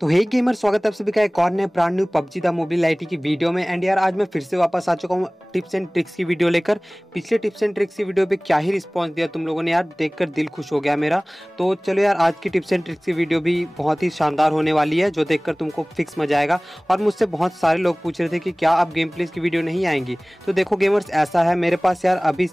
तो हे गेमर स्वागत है आप सभी का एक और नए brand new PUBG the mobile आई की वीडियो में। एंड यार, आज मैं फिर से वापस आ चुका हूँ टिप्स एंड ट्रिक्स की वीडियो लेकर। पिछले टिप्स एंड ट्रिक्स की वीडियो पे क्या ही रिस्पांस दिया तुम लोगों ने यार, देखकर दिल खुश हो गया मेरा। तो चलो यार, आज की टिप्स एंड ट्रिक्स की वीडियो भी बहुत ही शानदार होने वाली है, जो देखकर तुमको फिक्स मज़ा आएगा। और मुझसे बहुत सारे लोग पूछ रहे थे कि क्या आप गेम प्लेस की वीडियो नहीं आएँगी। तो देखो गेमर्स ऐसा है, मेरे पास यार अभी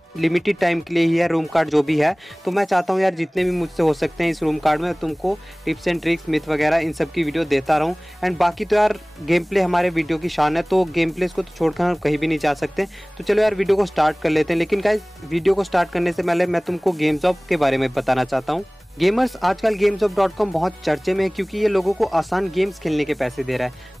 लिमिटेड टाइम के लिए ही है रूम कार्ड जो भी है। तो मैं चाहता हूँ यार, जितने भी मुझसे हो सकते हैं इस रूम कार्ड में, तुमको टिप्स एंड ट्रिक्स मिथ वगैरह, इन सब की वीडियो देता रहूँ। एंड बाकी तो यार गेम प्ले हमारे वीडियो की शान है तो गेम प्ले को तो छोड़कर हम कहीं भी नहीं जा सकते। तो चलो यार वीडियो को स्टार्ट कर लेते हैं। लेकिन क्या वीडियो को स्टार्ट करने से पहले मैं तुमको गेम्स ऑफ़ के बारे में बताना चाहता हूँ। गेमर्स आजकल गेम्स ऑफ़ डॉट कॉम बहुत चर्चे में है क्योंकि ये लोगों को आसान गेम्स खेलने के पैसे दे रहा है।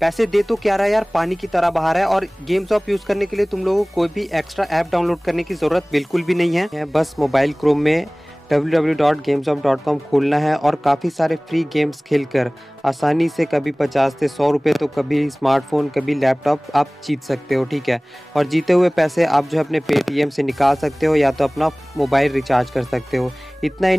पैसे दे तो क्या रहा है यार? पानी की तरह बहा रहा है और गेम्स ऑफ़ यूज़ करने के लिए तुम लोगों को कोई भी एक्स्ट्रा ऐप डाउनलोड करने की ज़रूरत बिल्कुल भी नहीं है। बस मोबाइल क्रोम में www.gamesop.com खोलना है और काफ़ी सारे फ्री गेम्स खेलकर आसानी से कभी 50 से 100 रुपए तो कभी स्मार्टफ़ोन कभी लैपटॉप आप जीत सकते हो, ठीक है? और जीते हुए पैसे आप जो है अपने पेटीएम से निकाल सकते हो या तो अपना मोबाइल रिचार्ज कर सकते हो। इतना ही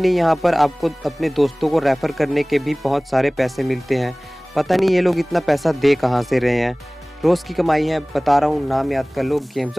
नहीं, यहाँ पर आपको अपने दोस्तों को रेफ़र करने के भी बहुत सारे पैसे मिलते हैं। पता नहीं ये लोग इतना पैसा दे कहाँ से रहे हैं। रोज़ की कमाई है, बता रहा हूँ, नाम याद कर लो गेम्स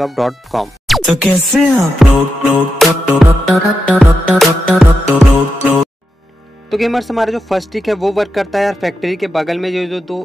तो कैसे आप लोग लोग तो गेमर्स हमारा जो फ़र्स्ट ट्रिक है वो वर्क करता है यार फैक्ट्री के बगल में जो जो दो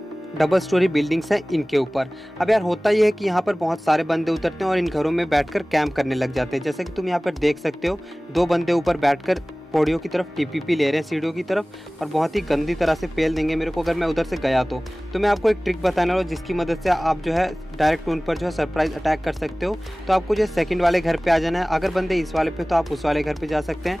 डबल स्टोरी बिल्डिंग्स हैं इनके ऊपर अब यार होता ये है कि यहाँ पर बहुत सारे बंदे उतरते हैं और इन घरों में बैठकर कैंप करने लग जाते हैं जैसे कि तुम यहाँ पर देख सकते हो दो बंदे ऊपर बैठकर पौड़ियों की तरफ़, टीपीपी ले रहे हैं, सीढ़ियों की तरफ़, और बहुत ही गंदी तरह से पेल देंगे मेरे को अगर मैं उधर से गया तो। तो मैं आपको एक ट्रिक बताने वाला जिसकी मदद से आप जो है, डायरेक्ट उन पर जो है, सरप्राइज़ अटैक कर सकते हो। तो आपको जो है, सेकंड वाले घर पे आ जाना है। अगर बंदे इस वाले पे तो आप उस वाले घर पे जा सकते हैं।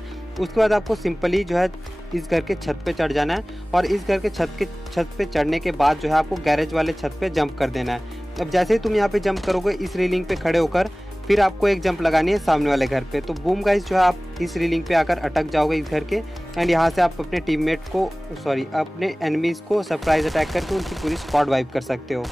उसके बाद आपको सिंपली जो है, इस घर के छत पे चढ़ जाना है, और इस घर के छत के, छत पे चढ़ने के बाद जो है, आपको गैरेज वाले छत पे जंप कर देना है। अब जैसे ही तुम यहाँ पे जंप करोगे, इस रेलिंग पे खड़े होकर फिर आपको एक जंप लगानी है सामने वाले घर पे। तो बूम गाइस जो है आप इस रीलिंग पे आकर अटक जाओगे इस घर के। एंड यहाँ से आप अपने टीममेट को सॉरी अपने एनिमीज़ को सरप्राइज़ अटैक करके उनकी पूरी स्पॉट वाइप कर सकते हो।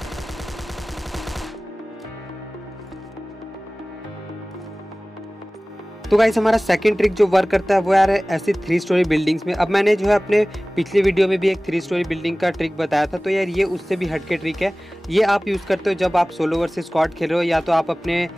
तो गाइस हमारा सेकंड ट्रिक जो वर्क करता है वो यार है ऐसी थ्री स्टोरी बिल्डिंग्स में। अब मैंने जो है अपने पिछले वीडियो में भी एक थ्री स्टोरी बिल्डिंग का ट्रिक बताया था। तो यार ये उससे भी हटके ट्रिक है। ये आप यूज़ करते हो जब आप सोलो वर्सेस स्क्वाड खेल रहे हो या तो आप अपने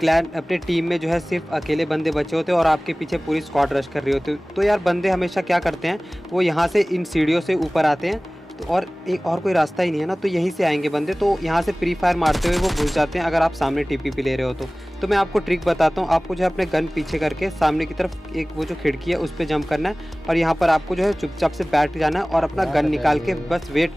क्लैन अपने टीम में जो है सिर्फ़ अकेले बंदे बचे होते हैं और आपके पीछे पूरी स्क्वाड रश कर रही होती है। तो यार बंदे हमेशा क्या करते हैं, वो यहाँ से इन सीढ़ियों से ऊपर आते हैं तो और एक और कोई रास्ता ही नहीं है ना तो यहीं से आएँगे बंदे। तो यहाँ से फ्री फायर मारते हुए वो घुस जाते हैं अगर आप सामने टी पी ले रहे हो तो। तो मैं आपको ट्रिक बताता हूँ आपको जो है अपने गन पीछे करके सामने की तरफ़ एक वो जो खिड़की है उस पर जंप करना है। और यहाँ पर आपको जो है चुपचाप से बैठ जाना है और अपना गन निकाल के बस वेट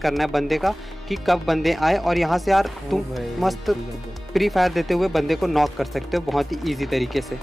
करना है बंदे का कि कब बंदे आए। और यहाँ से यार तुम मस्त फ्री फायर देते हुए बंदे को नॉक कर सकते हो बहुत ही ईजी तरीके से।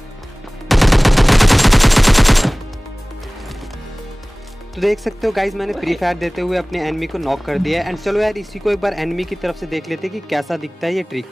तो देख सकते हो गाइज़ मैंने फ्री फायर देते हुए अपने एनमी को नॉक कर दिया एंड चलो यार इसी को एक बार एनमी की तरफ़ से देख लेते हैं कि कैसा दिखता है ये ट्रिक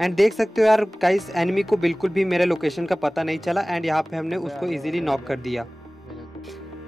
एंड देख सकते हो यार गाइस एनिमी को बिल्कुल भी मेरे लोकेशन का पता नहीं चला। एंड यहाँ पे हमने उसको इजीली नॉक कर दिया।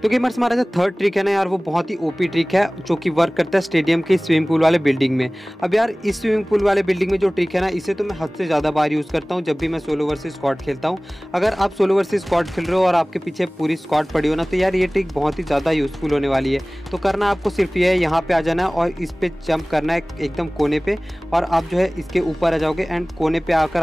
तो गेमर्स, हमारा जो थर्ड ट्रिक है ना यार, वो बहुत ही ओपी ट्रिक है, जो कि वर्क करता है स्टेडियम के स्विमिंग पूल वाले बिल्डिंग में। अब यार, इस स्विमिंग पूल वाले बिल्डिंग में जो ट्रिक है ना, इसे तो मैं हद से ज़्यादा बार यूज़ करता हूँ, जब भी मैं सोलो वर्सेस स्कॉट खेलता हूँ। अगर आप सोलो वर्सेस स्कॉट खेल रहे हो और आपके पीछे पूरी स्कॉट पड़ी हो ना तो यार ये ट्रिक बहुत ही ज़्यादा यूज़फुल होने वाली है। तो करना आपको सिर्फ़ ये है, यहाँ पर आ जाना और इस पर जंप करना है एकदम कोने पर और आप जो है इसके ऊपर आ जाओगे एंड कोने पर आकर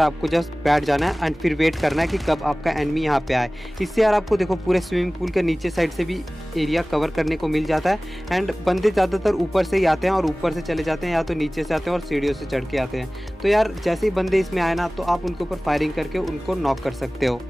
आपको जस्ट बैठ जाना है एंड फिर वेट करना है कि कब आपका एनमी यहाँ पे आए। इससे यार आपको देखो, पूरे स्विमिंग पूल के नीचे साइड से भी एरिया कवर करने को मिल जाता है। एंड बंदे ज़्यादातर ऊपर से ही आते हैं और ऊपर से चले जाते हैं या तो नीचे से आते हैं और सीढ़ियों से चढ़ के आते हैं। तो यार, जैसे ही बंदे इसमें आए ना तो आप उनके ऊपर फायरिंग करके उनको नॉक कर सकते हो।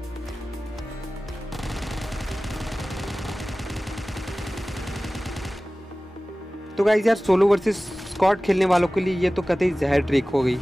तो गाइज़ यार सोलो वर्सेस स्कॉट खेलने वालों के लिए ये तो कतई जहर ट्रिक हो गई।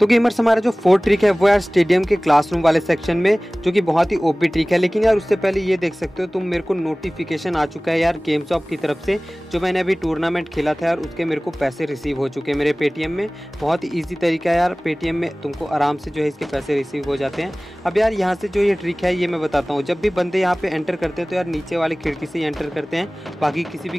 तो गेमर्स हमारा जो फोर्थ ट्रिक है, वो यार स्टेडियम के क्लासरूम वाले सेक्शन में, जो कि बहुत ही ओपी ट्रिक है। लेकिन यार, उससे पहले ये देख सकते हो, तुम मेरे को नोटिफिकेशन आ चुका है यार गेम्स ऑफ़ की तरफ़ से, जो मैंने अभी टूर्नामेंट खेला था यार, उसके मेरे को पैसे रिसीव हो चुके हैं मेरे पेटीएम में। बहुत ही ईजी तरीका है यार पेटीएम में तुमको आराम से जो है इसके पैसे रिसीव हो जाते हैं। अब यार, यहाँ से जो ये ट्रिक है, ये मैं बताता हूँ। जब भी बंदे यहाँ पर एंटर करते हैं तो यार नीचे वाली खिड़की से एंटर करते हैं। बाकी किसी भी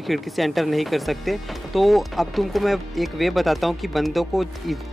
खिड़की से एंटर नहीं कर सकते। तो अब तुमको मैं एक वे बताता हूँ कि बंदों को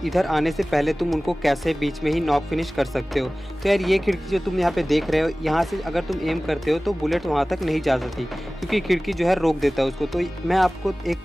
इधर आने से पहले तुम उनको कैसे बीच में ही नॉक फिनिश कर सकते हो? तो यार ये खिड़की जो तुम यहाँ पे देख रहे हो, यहाँ से अगर तुम एम करते हो तो बुलेट वहाँ तक नहीं जा सकती, क्योंकि खिड़की जो है रोक देता है उसको। तो मैं आपको एक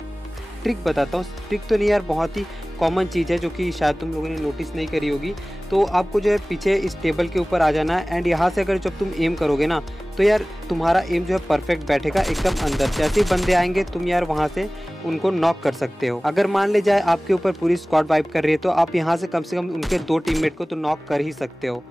ट्रिक बताता हूँ। ट्रिक तो नहीं यार, बहुत ही कॉमन चीज़ है जो कि शायद तुम लोगों ने नोटिस नहीं करी होगी। तो आपको जो है पीछे इस टेबल के ऊपर आ जाना है एंड यहाँ से अगर जब तुम एम करोगे ना तो यार तुम्हारा एम जो है परफेक्ट बैठेगा, एकदम अंदर। जैसे ही बंदे आएँगे, तुम यार वहाँ से उनको नॉक कर सकते हो। अगर मान ले जाए आपके ऊपर पूरी स्क्वाड वाइप कर रही है तो आप यहाँ से कम से कम उनके दो टीममेट को तो नॉक कर ही सकते हो।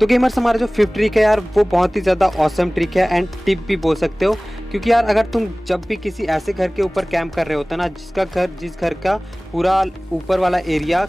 तो गेमर्स हमारा जो फिफ्थ ट्रिक है यार, वो बहुत ही ज़्यादा औसम ट्रिक है एंड टिप भी बोल सकते हो। क्योंकि यार, अगर तुम जब भी किसी ऐसे घर के ऊपर कैंप कर रहे होते ना, जिसका घर, जिस घर का पूरा ऊपर वाला एरिया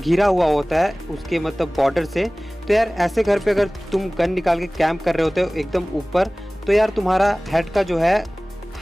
घिरा हुआ होता है, उसके मतलब बॉर्डर से तो यार, ऐसे घर पे अगर तुम गन निकाल के कैंप कर रहे होते हो एकदम ऊपर तो यार, तुम्हारा हेड का जो है,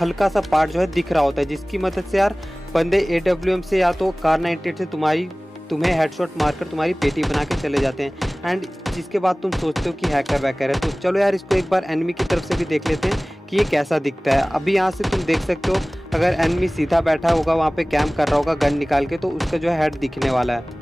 हल्का सा पार्ट जो है दिख रहा होता है, जिसकी मदद से यार, बंदे ए से या तो कार नाइनटी से तुम्हारी, तुम्हें हेडशॉट मारकर तुम्हारी पेटी बना के चले जाते हैं। एंड जिसके बाद तुम सोचते हो कि हैकर वैकर है तो चलो यार इसको एक बार एनमी की तरफ़ से भी देख लेते हैं कि ये कैसा दिखता है। अभी यहाँ से तुम देख सकते हो, अगर एनमी सीधा बैठा होगा, वहाँ पे कैम्प कर रहा होगा गन निकाल के तो उसका जो है हेड दिखने वाला है।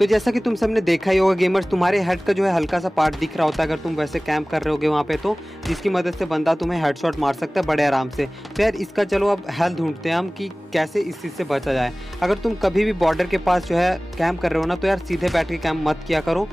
तो जैसा कि तुम सबने देखा ही होगा गेमर्स तुम्हारे हेड का जो है हल्का सा पार्ट दिख रहा होता है। अगर तुम वैसे कैंप कर रहे होगे वहाँ पे तो जिसकी मदद से बंदा तुम्हें हेडशॉट मार सकता है बड़े आराम से। तो यार इसका चलो अब हेल्थ ढूंढते हैं हम कि कैसे इस चीज़ से बचा जाए। अगर तुम कभी भी बॉर्डर के पास जो है कैंप कर रहे हो ना तो यार सीधे बैठ के कैंप मत किया करो।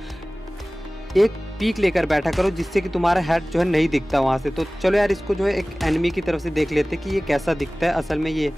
एक पीक लेकर बैठा करो, जिससे कि तुम्हारा हेड जो है नहीं दिखता वहाँ से। तो चलो यार, इसको जो है एक एनिमी की तरफ़ से देख लेते कि ये कैसा दिखता है। असल में ये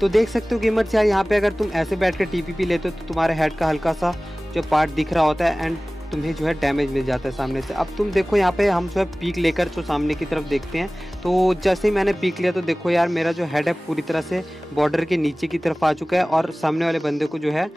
तो देख सकते हो गेमर्स यार, यहाँ पे अगर तुम ऐसे बैठ कर टीपीपी लेते हो तो तुम्हारे हेड का हल्का सा जो पार्ट दिख रहा होता है एंड तुम्हें जो है डैमेज मिल जाता है सामने से। अब तुम देखो यहाँ पे हम जो है पीक लेकर जो सामने की तरफ़ देखते हैं। तो जैसे ही मैंने पीक लिया तो देखो यार, मेरा जो हेड है पूरी तरह से बॉर्डर के नीचे की तरफ़ आ चुका है और सामने वाले बंदे को जो है,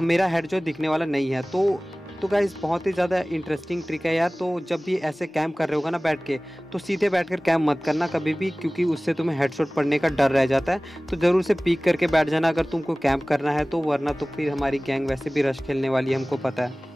मेरा हेड जो दिखने वाला नहीं है। तो तो गाइज़ बहुत ही ज़्यादा इंटरेस्टिंग ट्रिक है यार। तो जब भी ऐसे कैम्प कर रहे होगा ना बैठ के तो सीधे बैठ कर कैम्प मत करना कभी भी, क्योंकि उससे तुम्हें हेडशॉट पड़ने का डर रह जाता है। तो ज़रूर से पीक करके बैठ जाना अगर तुमको कैंप करना है तो वरना तो फिर हमारी गैंग वैसे भी रश खेलने वाली है, हमको पता है।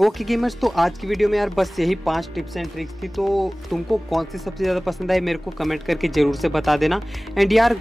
ओके गेमर्स तो आज की वीडियो में यार बस यही पाँच टिप्स एंड ट्रिक्स थी। तो तुमको कौन सी सबसे ज़्यादा पसंद आई, मेरे को कमेंट करके ज़रूर से बता देना। एंड यार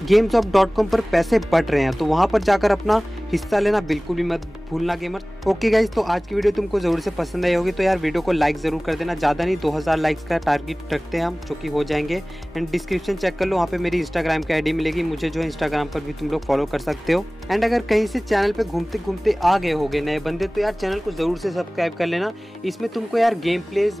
गेम्स ऑफ़ डॉट कॉम पर पैसे बढ़ रहे हैं तो वहाँ पर जाकर अपना हिस्सा लेना बिल्कुल भी मत भूलना गेमर ओके गाइज़ तो आज की वीडियो तुमको ज़रूर से पसंद आई होगी। तो यार वीडियो को लाइक ज़रूर कर देना। ज़्यादा नहीं 2000 लाइक्स का टारगेट रखते हैं हम, जो कि हो जाएँगे। एंड डिस्क्रिप्शन चेक कर लो, वहाँ पे मेरी इंस्टाग्राम की आईडी मिलेगी। मुझे जो इंस्टाग्राम पर भी तुम लोग फॉलो कर सकते हो। एंड अगर कहीं से चैनल पे घूमते घूमते आ गए हो नए बंदे तो यार चैनल को ज़रूर से सब्सक्राइब कर लेना। इसमें तुमको यार game plays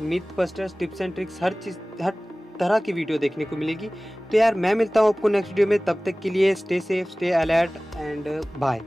myth busters tips and tricks हर चीज़, हर तरह की वीडियो देखने को मिलेगी। तो यार, मैं मिलता हूँ आपको नेक्स्ट वीडियो में। तब तक के लिए stay safe stay alert and bye